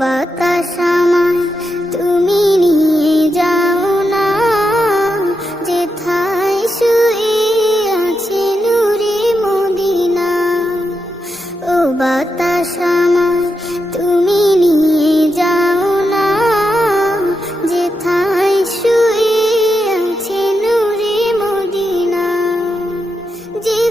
বাতাসা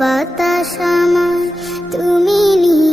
বাতাস আমার তুমি নিয়ে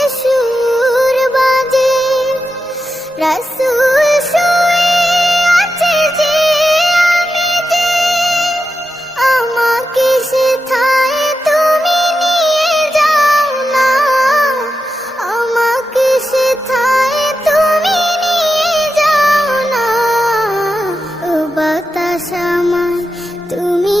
তুমি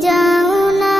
যাও না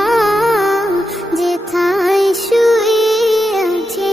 যেথায় শুয়ে আছে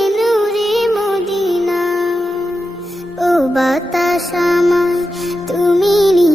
বাতাস আমায় তুমি নিয়ে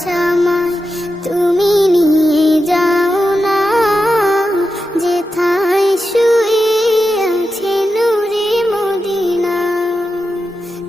আশামায় তুমি নিয়ে যাও না। যেথায় শুয়ে আছে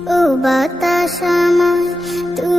ও তুমি